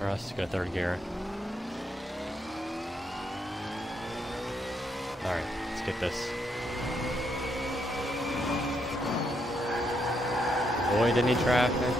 Or else to go third gear. Alright, let's get this. Avoid any traffic.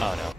Oh no.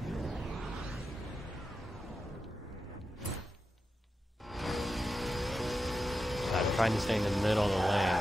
I'm trying to stay in the middle of the lane.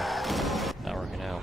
Not working out.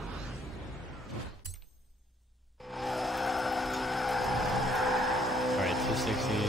Alright, 260,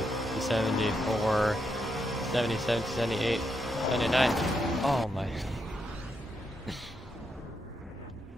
274, 77, 78, 79. Oh my.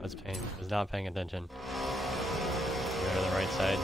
was paying was not paying attention. Go to the right side.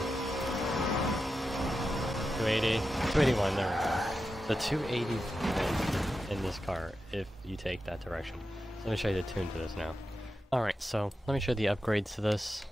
280, 281, there we go. The 280 in this car if you take that direction. So let me show you the tune to this now. Alright, so let me show you the upgrades to this.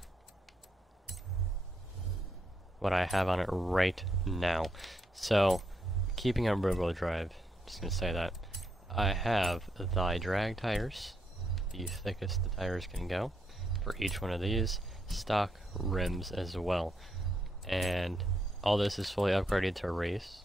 What I have on it right now. So, keeping on wheel drive, just gonna say that. I have the drag tires, the thickest the tires can go for each one of these, stock rims as well. And all this is fully upgraded to race.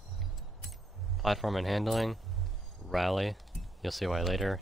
Platform and handling, rally, you'll see why later.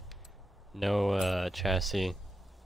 No uh, chassis,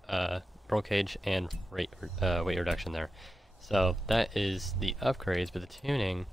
uh, roll cage, and rate, uh, weight reduction there. So that is the upgrades, but the tuning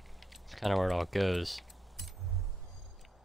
is kind of where it all goes.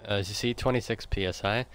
As you see, 26 psi,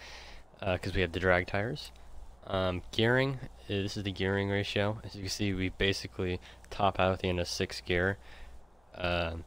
because uh, we have the drag tires. Um, gearing, uh, this is the gearing ratio. As you can see, we basically top out at the end of 6th gear. Um,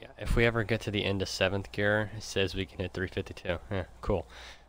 yeah, if we ever get to the end of 7th gear, it says we can hit 352. Yeah, cool.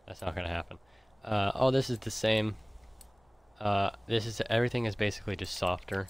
That's not going to happen. Uh, all this is the same. Uh, this is everything is basically just softer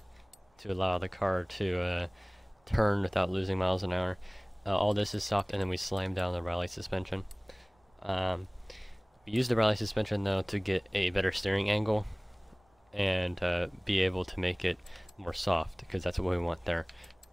to allow the car to uh, turn without losing miles an hour. Uh, all this is soft, and then we slam down the rally suspension. Um, we use the rally suspension though to get a better steering angle and uh, be able to make it more soft because that's what we want there.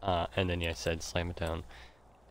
Uh, and then yeah, I said slam it down.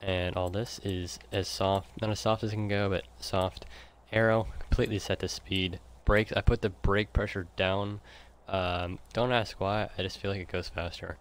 And all this is as soft, not as soft as it can go, but soft. Aero, completely set to speed. Brakes, I put the brake pressure down. Um, don't ask why, I just feel like it goes faster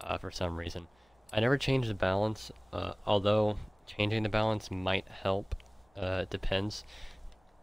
uh, for some reason. I never change the balance, uh, although changing the balance might help. Uh, it depends.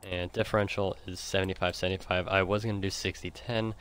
And differential is 75-75. I was going to do 60-10,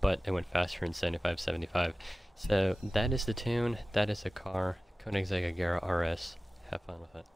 but it went faster in 75-75. So that is the tune, that is the car, Koenigsegg Agera RS. Have fun with it.